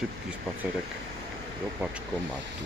szybki spacerek do paczkomatu,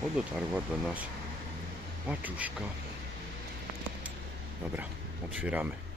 bo dotarła do nas paczuszka. Dobra, otwieramy.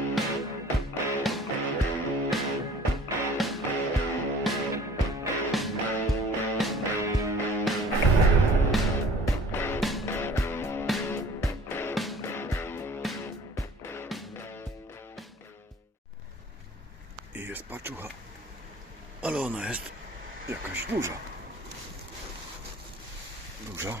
Duża.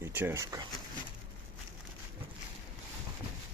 I ciężka.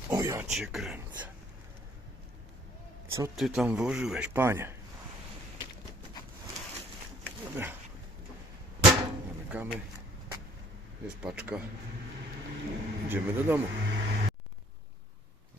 O ja cię kręcę. Co ty tam włożyłeś, panie? Dobra. Zamykamy. Jest paczka. Idziemy do domu.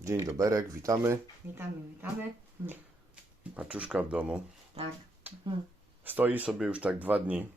Dzień doberek, witamy. Witamy, witamy. Paczuszka w domu. Tak. Stoi sobie już tak dwa dni.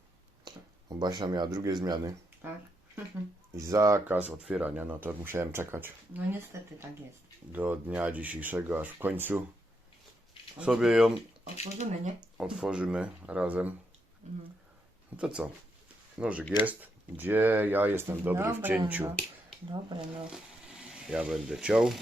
Bo Basia miała drugie zmiany Tak. i zakaz otwierania, no to musiałem czekać No niestety tak jest. do dnia dzisiejszego, aż w końcu sobie ją Otworzymy, nie? otworzymy razem. No to co? Nożyk jest. Gdzie ja jestem dobry w cięciu? No. Dobre, no. Ja będę ciął,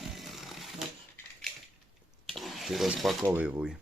ty rozpakowywuj.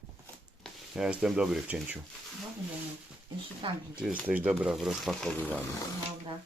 Ja jestem dobry w cięciu. Dobrze, no. Jeszcze tak. Ty jesteś dobra w rozpakowywaniu. Dobra.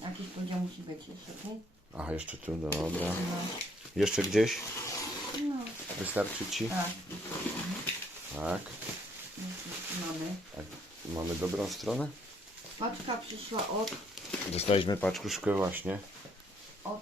Jakiś podział musi być jeszcze, tu? Aha, jeszcze tu, no dobra. No. Jeszcze gdzieś? No. Wystarczy ci? Tak. Tak. Mamy. Tak. Mamy dobrą stronę? Paczka przyszła od... Dostaliśmy paczkuszkę właśnie Od...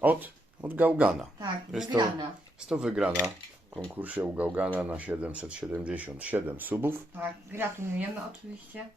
od, od Gałgana. Tak, Jest to, wygrana. jest to wygrana konkursie u Gałgana na 777 subów. Tak. Gratulujemy oczywiście.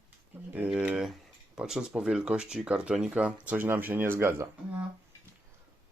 Yy, patrząc po wielkości kartonika, coś nam się nie zgadza, No.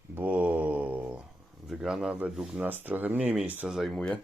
bo wygrana według nas trochę mniej miejsca zajmuje.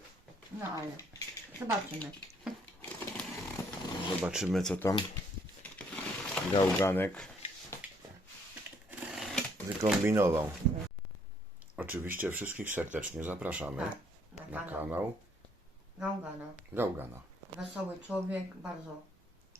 No ale... Zobaczymy. Zobaczymy, co tam Gałganek wykombinował. Oczywiście wszystkich serdecznie zapraszamy Tak. Na Na kanał. kanał Gałgana. Gałgana. Wesoły człowiek, bardzo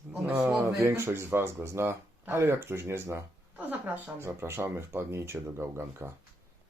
No, pomysłowy. większość z Was go zna, ale jak ktoś nie zna, To zapraszamy. zapraszamy, wpadnijcie do Gałganka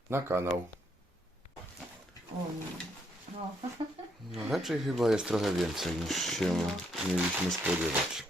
na kanał. O, no. No raczej chyba jest trochę więcej niż się mieliśmy spodziewać.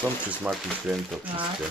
Są przysmaki święto wszystkie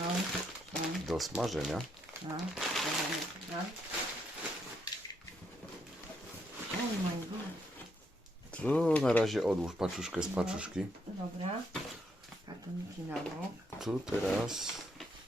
No, no, do smażenia. no. Dobra, dobra. O my god. Tu na razie odłóż paczuszkę z paczuszki. Dobra. Kartoniki na bok. Tu teraz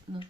No,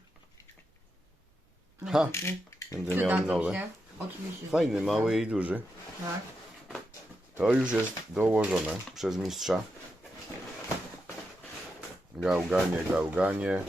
Ha! takie. będę miał Przydadzą nowe. się. Oczywiście. Fajny, mały i duży. Tak. To już jest dołożone przez mistrza. Gałganie, gałganie.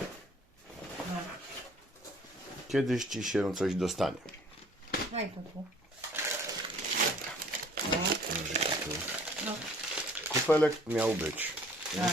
No. Kiedyś ci się coś dostanie. Daj to tu. Nożyki tu. No, Kufelek miał być. tak,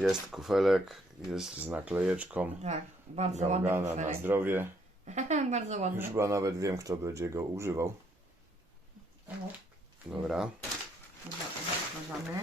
Jest kufelek, jest z naklejeczką. tak. Bardzo ładny Gałgana na kufelek. zdrowie. Bardzo Już ładny. chyba nawet wiem, kto będzie go używał. Dobra. Dobra, zakładamy.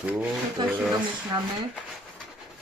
Tu To się teraz, domyślamy.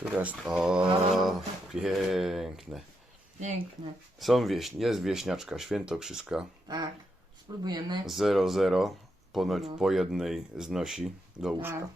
teraz. O, piękne. Piękne. Są wieś, jest wieśniaczka świętokrzyska. Tak. Spróbujemy. 0,0 ponoć No. po jednej znosi do łóżka. Tak.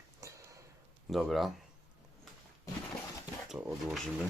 Dobra. To odłożymy.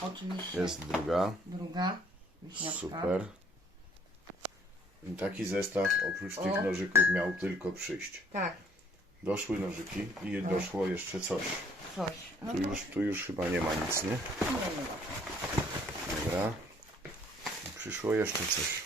Oczywiście Jest druga. druga wiśniaczka. Super. I taki zestaw oprócz O. tych nożyków miał tylko przyjść. Tak, Doszły nożyki i doszło jeszcze coś. coś. No Tu już, tu już chyba nie ma nic, nie? Dobra. Przyszło jeszcze coś.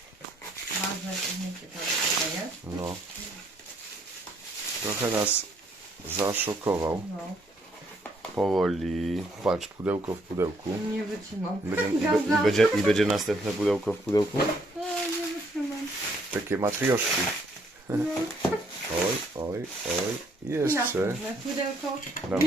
No. Trochę nas zaszokował. No. Powoli. Patrz, pudełko w pudełku. Nie wytrzymam. Będzie, i, be, i, będzie, I będzie następne pudełko w pudełku? E, nie wytrzymam. Takie matrioszki. Oj, oj, oj. Jeszcze. Następne pudełko. No.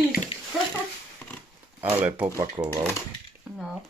Ale popakował. No,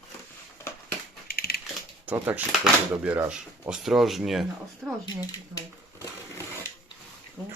Co tak szybko się dobierasz? Ostrożnie. no ostrożnie tutaj.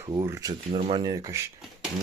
Kurczę, ty normalnie jakaś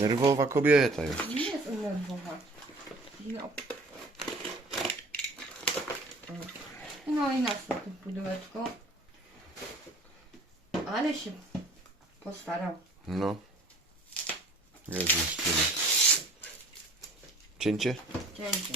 nerwowa kobieta jest. Nie jest nerwowa. No. No i następne pudełeczko. Ale się postarał. No. Jest zmieścimy. Cięcie? Cięcie.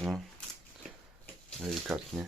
No. Delikatnie.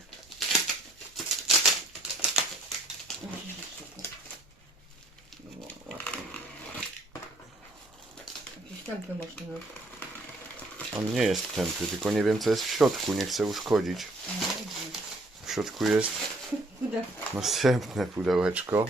Jakieś tępy maszynę. On nie jest tępy, tylko nie wiem co jest w środku, nie chcę uszkodzić. W środku jest następne pudełeczko.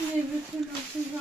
Nie wytrzymam, chyba.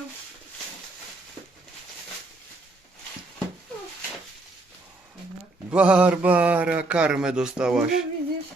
Barbara, karmę dostałaś.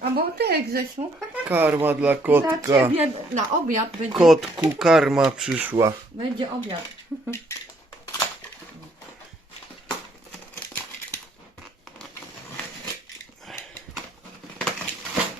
A bo ty Grzesiu. Karma dla Dla kotka. ciebie na obiad będzie, Kotku, karma przyszła. będzie obiad.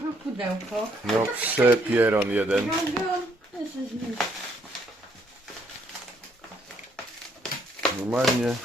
No pudełko. No przepieron jeden. Normalnie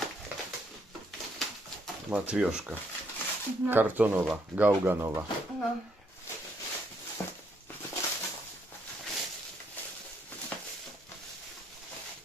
matrioszka. Kartonowa, gałganowa. No.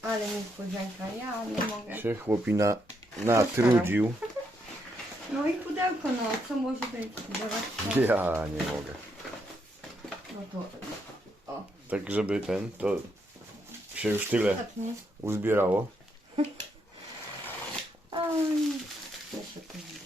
Ale niespodzianka, ja nie mogę. Się chłopina natrudził. No i pudełko, no co może być? Ja nie mogę. No to, o, Tak żeby ten, to się już tyle ostatnie. uzbierało. Oj, jeszcze tu będzie.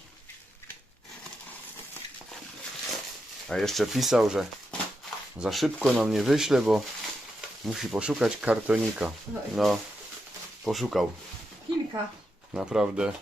A jeszcze pisał, że za szybko nam nie wyśle, bo musi poszukać kartonika. No, poszukał. Kilka. Naprawdę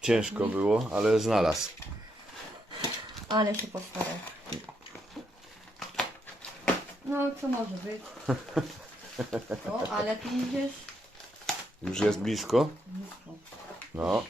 ciężko było, ale znalazł. Ale się postarał. No, co może być? O, ale tu idziesz Już jest blisko. blisko. No,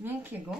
Miękkiego.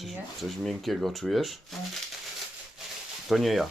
Nie? coś miękkiego czujesz? Tak. To nie ja.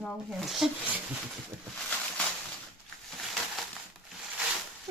No, wiem.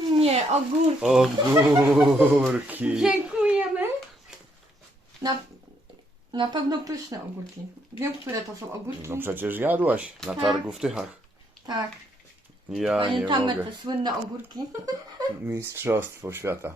Nie, ogórki. Ogórki. Dziękujemy. Na, na pewno pyszne ogórki. Wiem, które to są ogórki. No przecież jadłaś na targu w Tychach. Tak. Ja nie Pamiętamy mogę. te słynne ogórki. Mistrzostwo świata.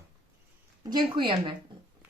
Dziękujemy.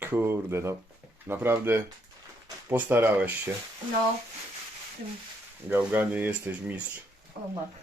Kurde, no naprawdę postarałeś się. No. Tym- Gałganie jesteś mistrz. O matko.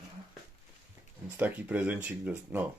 Więc taki prezencik, do, no,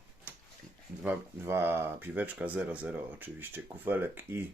dwa, dwa piweczka 00 oczywiście, kufelek i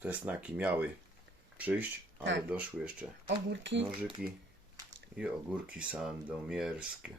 te snaki miały przyjść, ale Tak. doszły jeszcze Ogórki. nożyki i ogórki sandomierskie.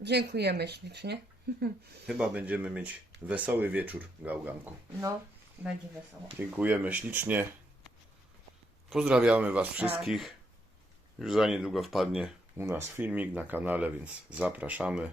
Dziękujemy ślicznie. Chyba będziemy mieć wesoły wieczór, gałganku. No, będzie wesoło. Dziękujemy ślicznie. Pozdrawiamy Was wszystkich. Już za niedługo wpadnie u nas filmik na kanale, więc zapraszamy.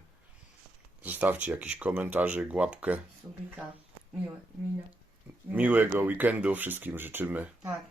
Zostawcie jakiś komentarzyk, łapkę. Subika. Miłe, mile. Miłego weekendu wszystkim życzymy Tak.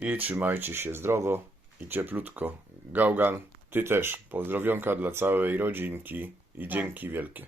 i trzymajcie się zdrowo i cieplutko. Gałgan, Ty też. Pozdrowionka dla całej rodzinki i dzięki wielkie.